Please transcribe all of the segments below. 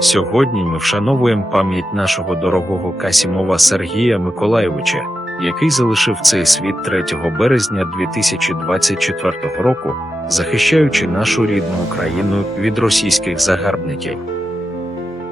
Сьогодні ми вшановуємо пам'ять нашого дорогого Касімова Сергія Миколайовича, який залишив цей світ 3 березня 2024 року, захищаючи нашу рідну Україну від російських загарбників.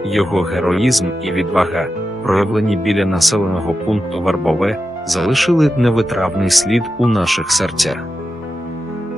Його героїзм і відвага, проявлені біля населеного пункту Вербове, залишили невитравний слід у наших серцях.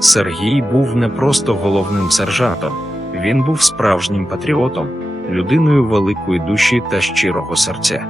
Сергій був не просто головним сержантом, він був справжнім патріотом, людиною великої душі та щирого серця.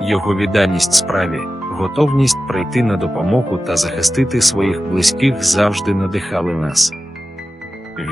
Його відданість справі, готовність прийти на допомогу та захистити своїх близьких завжди надихали нас.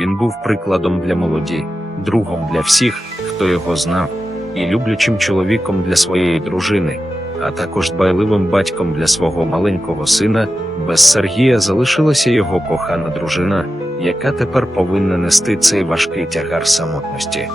Він був прикладом для молоді, другом для всіх, хто його знав, і люблячим чоловіком для своєї дружини, а також дбайливим батьком для свого маленького сина. Без Сергія залишилася його кохана дружина, яка тепер повинна нести цей важкий тягар самотності.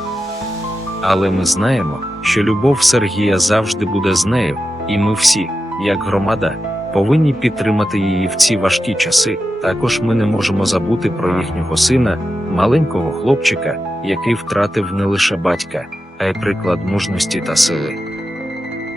Але ми знаємо, що любов Сергія завжди буде з нею, і ми всі, як громада, повинні підтримати її в ці важкі часи. Також ми не можемо забути про їхнього сина, маленького хлопчика, який втратив не лише батька, а й приклад мужності та сили.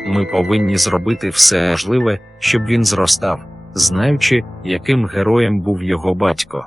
Ми повинні зробити все можливе, щоб він зростав, знаючи, яким героєм був його батько.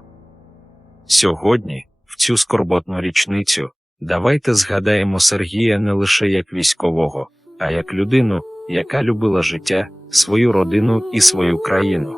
Сьогодні, в цю скорботну річницю, давайте згадаємо Сергія не лише як військового, а як людину, яка любила життя, свою родину і свою країну.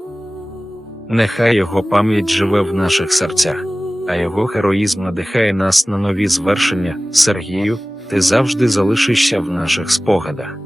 Нехай його пам'ять живе в наших серцях, а його героїзм надихає нас на нові звершення. Сергію, ти завжди залишишся в наших спогадах.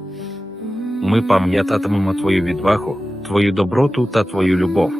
Ми пам'ятатимемо твою відвагу, твою доброту та твою любов.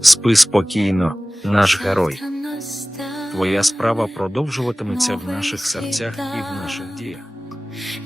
Спи спокійно, наш герой. Твоя справа продовжуватиметься в наших серцях і в наших діях.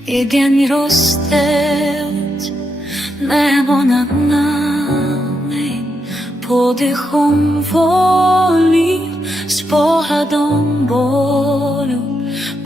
І день розстелить небо над нами, подихом волі, спогадом болю,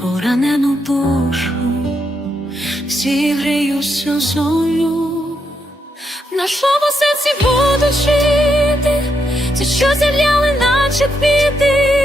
поранену душу, зігрію сльозою. Нашому серці будуть жити, ті, що зів'яли, наче квіти.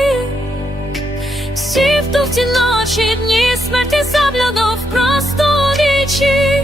Всі, хто в ті ночі дні смерті заглянув просто вічі,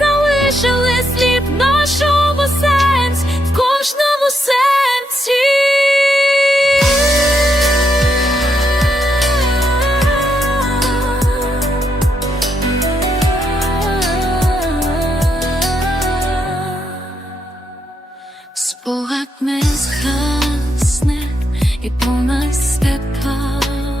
степами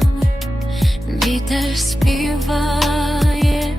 вітер співає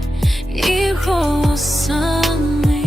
і голосами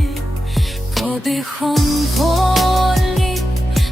подихом волі,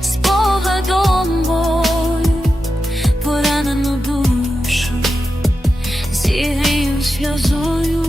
спогадом болю, поранену душу, зігрію сльозою.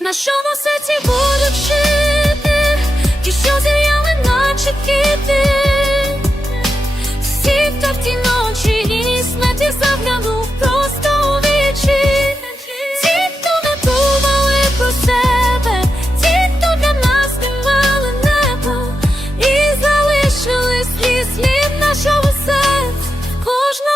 В нашому серці будуть жити, ті, що зів'яли, наче квіти.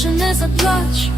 Більше не заплачуть,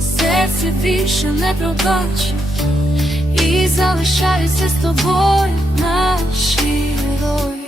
серце більше не пробачить, і залишаються з тобою наші герої.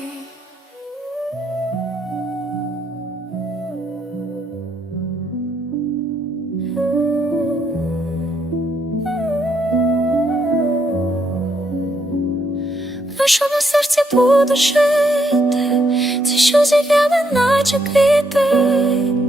В нашому серці буду жити, ці, що зів'яли, наче квіти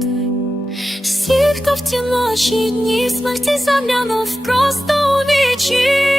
жовті ночі дні смерті заглянув просто у вічі.